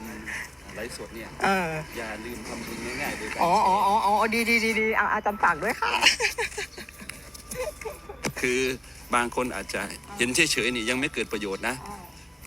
มไลฟ์สดเนี่ยเอออย่าลืมทำบุญง่ายๆโดยการอ๋อแชอ๋อร์อ๋ออ๋อดีดีดีดีเอาอาจารย์ฝากด้วยค่ะ คือบางคนอาจจะเห็นเฉยๆนี่ยังไม่เกิดประโยชน์นะ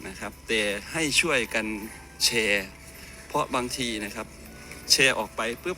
นะครับ แต่ให้ช่วยกันแชร์ เพราะบางทีนะครับ แชร์ออกไปปุ๊บ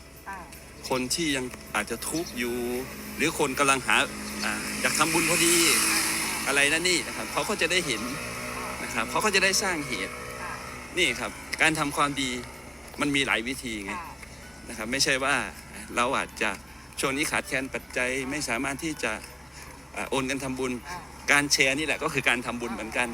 คนที่ยังอาจจะทุกข์อยู่ หรือคนกำลังหาอ่าอยากทำบุญพอดีอะไรนั่นนี่นะครับเขาก็จะได้เห็นนะครับเขาก็จะได้สร้างเหตุ นี่ครับ การทำความดีมันมีหลายวิธีไงนะครับ ไม่ใช่ว่าเราอาจจะช่วงนี้ขาดแคลนปัจจัยไม่สามารถที่จะเอ่อโอนกันทำบุญ การแชร์นี่แหละก็คือการทำบุญเหมือนกัน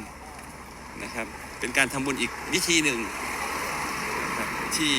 นะครับ เป็นการทำบุญอีกวิธีหนึ่งนะครับที่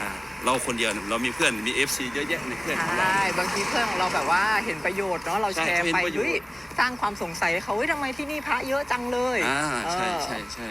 อ่าเราคนเดียวเรามีเพื่อนมี FC เยอะแยะในเพื่อนของเราใช่บางทีเพื่อนของเราแบบว่าเห็นประโยชน์เนาะเราใช่แชร์เห็นไปประโยชน์เฮ้ยสร้างความสงสัยให้เขาเฮ้ยทำไมที่นี่พระเยอะจังเลยอ่าใช่เออใช่ใช่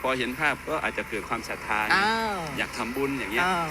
พอเห็นภาพก็อาจจะเกิดความศรัทธาไงอ้าวอยากทำบุญอย่างเงี้ยอ้าว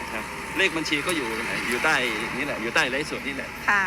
นะครับเลขบัญชีก็อยู่ไหนอยู่ใต้นี่แหละอยู่ใต้ไลฟ์สดนี่แหละ ค่ะ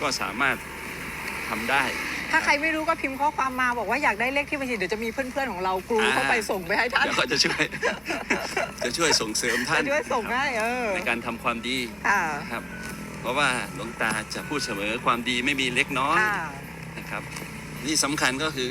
ก็สามารถทำได้ ถ้าใครไม่รู้ก็พิมพ์ข้อความมาบอกว่าอยากได้เลขที่บัญชีเดี๋ยวจะมีเพื่อนๆของเรากรูอ่า เข้าไปส่งไปให้ท่านเดี๋ยวเขาจะช่วย จะช่วยส่งเสริมท่านจะช่วยส่งให้เออในการทำความดีค่ะนะครับ เพราะว่าหลวงตาจะพูดเสมอความดีไม่มีเล็กน้อยค่ะนะครับ ที่สำคัญก็คือ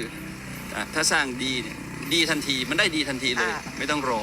อะถ้าสร้างดีเนี่ย ดีทันที มันได้ดีทันทีเลยค่ะไม่ต้องรอ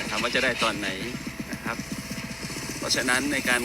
นะครับว่าจะได้ตอนไหนนะครับ เพราะฉะนั้นในการ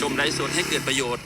ชมไลฟ์สดให้เกิดประโยชน์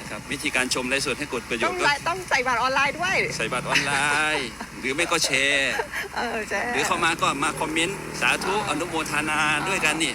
นะครับวิธีการชมไลฟ์สดให้เกิดประโยต้ชองน์ก็ไลน์ต้องใส่บัตรออนไลน์ด้วย ใส่บัตรออนไลน์ หรือไม่ก็แชร์ เออใช่ หรือเข้ามาก็มาคอมเมนต์สาธุอนุโมทนาด้วยกันนี่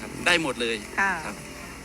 ครับได้หมดเลยค่ะ ครับ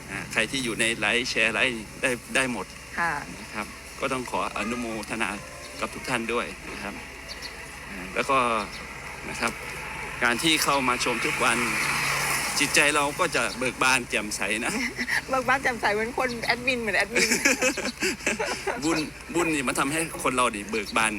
อ่าใครที่อยู่ในไลฟ์แชร์ไลฟ์ได้ได้หมดค่ะ นะครับ ก็ต้องขออนุโมทนากับทุกท่านด้วยนะครับอ่า แล้วก็นะครับการที่เข้ามาชมทุกวัน จิตใจเราก็จะเบิกบานแจ่มใสนะเบิกบ้านแจ่มใสเหมือนคนแอดมินเหมือนแอดมิน บุญบุญนี่มันทำให้คนเราดิเบิกบาน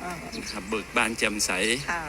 เออนะครับเบิกบานแจ่มใสค่ะ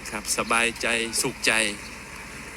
นะครับสบายใจสุขใจ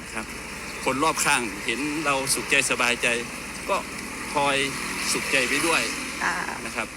นะครับคนรอบข้างเห็นเราสุขใจสบายใจ ก็คอยสุขใจไปด้วยค่ะนะครับ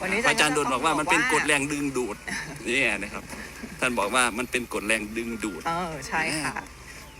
วันนี้อาจารย์โดนบอกว่ามันเป็นกฎแรงดึงดูดาเนี่ยนะครับ ท่านบอกว่ามันเป็นกฎแรงดึงดูด เออใช่ค่ะ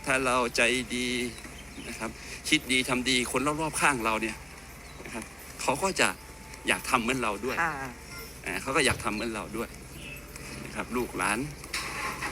ถ้าเราใจดีนะครับ คิดดีทำดีคนรอบๆข้างเราเนี่ยนะครับเขาก็จะอยากทำเหมือนเราด้วยค่ะอ่าเขาก็อยากทำเหมือนเราด้วยนะครับลูกหลาน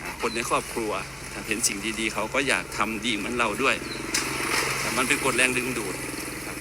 อ่าคนในครอบครัวถ้าเห็นสิ่งดีๆ เขาก็อยากทำดีเหมือนเราด้วยแต่มันเป็นกฎแรงดึงดูดครับ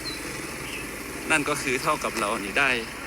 นั่นก็คือเท่ากับเรานี่ได้อ่า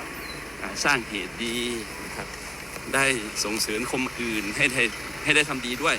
สร้างเหตุดีนะครับได้ส่งเสริมคมอื่นให้ได้ให้ได้ทำดีด้วย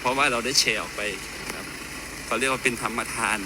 เพราะว่าเราได้แชร์ออกไปครับเขาเรียกว่าเป็นธรรมทาน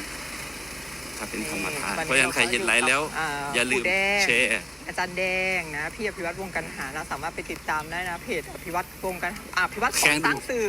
ครับเป็นธรรมทานวันนี้เพราะฉะนั้นใครเห็นไลฟ์แล้วอ่อย่าลืมครูแดงแชร์อาจารย์แดงนะพี่อภิวัตวงศ์กันหานะสามารถไปติดตามได้นะเพจอภิวัตวงศ์กันอ่าอภิวัตขแข่องงดูตั้งสื่อ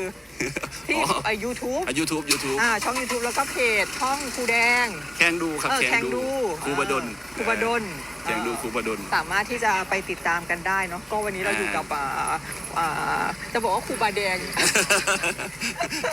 ที่อ๋อไอยูทูบอะยูทูบยูทูบอ่าช่อง YouTube แล้วก็เพจช่องครูแดง แข่งดูครับเออแข่แข่งงดูดูครูบดลครูบดลแข่งดูครูบดลสามารถที่จะไปติดตามกันได้เนาะก็วันนี้เราอยู่กับอ่าอ่าจะบอกว่าครูบาแดง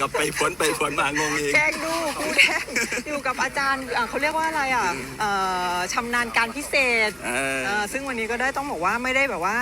กลับไปผลไปผลมางงเองแกล้งดูครูแดงอยู่กับอาจารย์อ่าเขาเรียกว่าอะไรอะเอ่อชำนาญการพิเศษเออเอ่อซึ่งวันนี้ก็ได้ต้องบอกว่าไม่ได้แบบว่า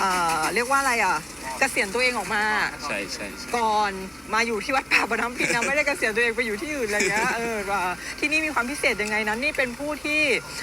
เอ่อเรียกว่าอะไรอะเกษียณตัวเองออกมา ใช่ใช่ใช่ ก่อนมาอยู่ที่วัดป่าบรรทัมพินนะ ไม่ได้เกษียณตัวเองไปอยู่ที่อื่นอะไรเงี้ยเออว่าที่นี่มีความพิเศษยังไงนั้นนี่เป็นผู้ที่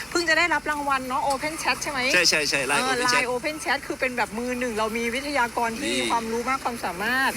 เพิ่งจะได้รับรางวัลเนาะ Open Chat ใช่ไหมใช่ใช่ใช่ไลน์โอเออเพนไลแชทน์ Open Chat คือเป็นแบบมือหนึ่ง เรามีวิทยากรที่นี่ มีความรู้มากความสามารถ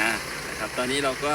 อ่านะครับตอนนี้เราก็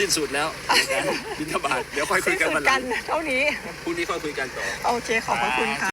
สิ้นสุดแล้วในการบินทบาทเดี๋ยวค่อยคุยกันวันหลังเท่านี้พรุ่งนี้ค่อยคุยกันต่อ โอเค ขอบพระคุณค่ะ